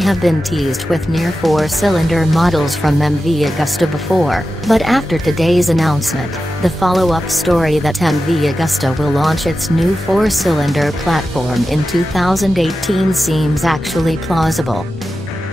have been teased with near four-cylinder models from MV Agusta before, but after today's announcement, the follow-up story that MV Agusta will launch its new four-cylinder platform in 2018 seems actually plausible.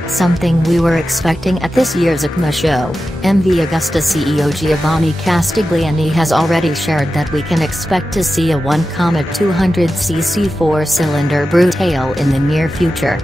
Something we were expecting at this year's EICMA show, MV Agusta CEO Giovanni Castiglioni has already shared that we can expect to see a 1,200cc four-cylinder Brutale in the near future.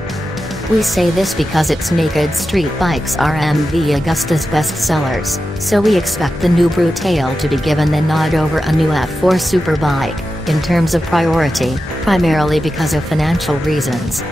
We say this because its naked street bikes are MV Agusta's best sellers, so we expect the new Brutale to be given the nod over a new F4 superbike, in terms of priority, primarily because of financial reasons.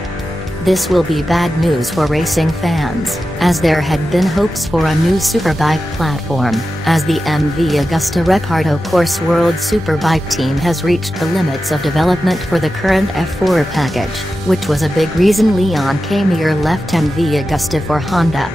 This will be bad news for racing fans, as there had been hopes for a new superbike platform, as the MV Agusta Reparto Corse World Superbike team has reached the limits of development for the current F4 package, which was a big reason Leon Camier left MV Agusta for Honda.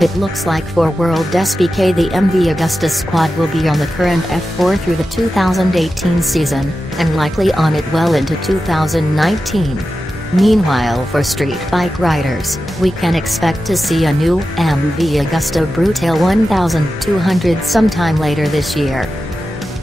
It looks like for World SBK the MV Agusta squad will be on the current F4 through the 2018 season, and likely on it well into 2019. Meanwhile for street bike riders, we can expect to see a new MV Agusta Brutale 1200 sometime later this year.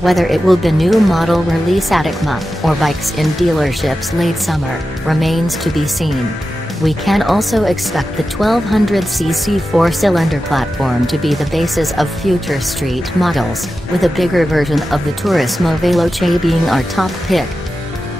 Whether it will be new model release at EICMA, or bikes in dealerships late summer, remains to be seen. We can also expect the 1200cc four-cylinder platform to be the basis of future street models, with a bigger version of the Turismo Veloce being our top pick.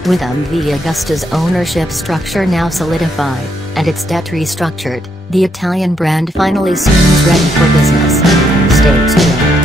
With MV Agusta's ownership structure now solidified, and its debt restructured, the Italian brand finally seems ready for business. Stay tuned.